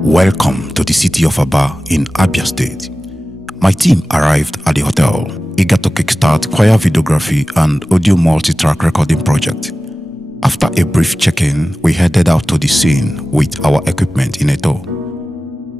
Welcome to the city of Aba in Abia State. My team arrived at the hotel, eager to kickstart choir videography and audio multi-track recording project. After a brief check-in, we headed out to the scene with our equipment in a tow.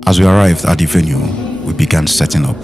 As we arrived at the venue, we began setting up.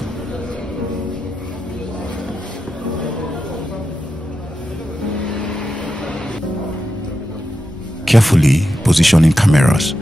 Carefully positioning cameras,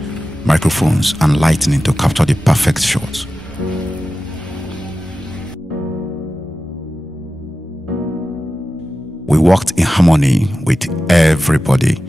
microphones and lighting to capture the perfect shot. We worked in harmony with everybody,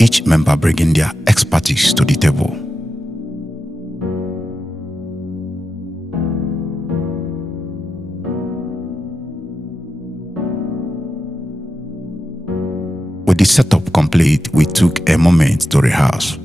each member bringing their expertise to the table. With the setup complete, we took a moment to rehearse.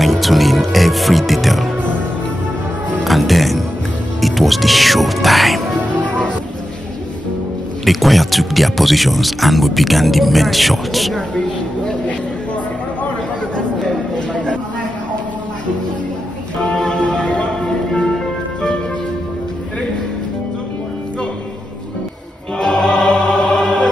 Fine tuning every detail. And then it was the show time. The choir took their positions and we began the main shots.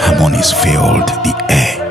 Harmonies filled the air.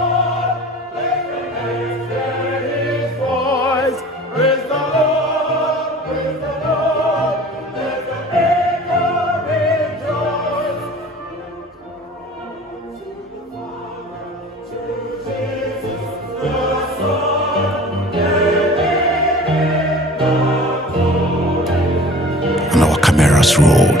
And our cameras rolled,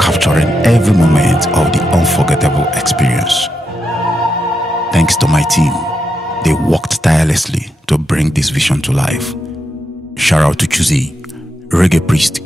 capturing every moment of the unforgettable experience. Thanks to my team, they worked tirelessly to bring this vision to life. Shout out to Chuzi, Reggae Priest,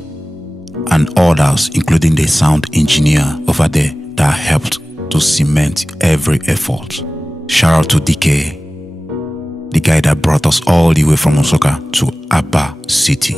and others, including the sound engineer over there that helped to cement every effort. Shout out to DK, the guy that brought us all the way from Nsukka to Aba City.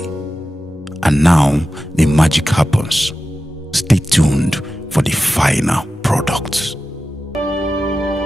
And now the magic happens. Stay tuned for the final product.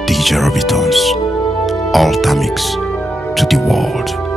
DJ Robitonzz, Altamix to the world.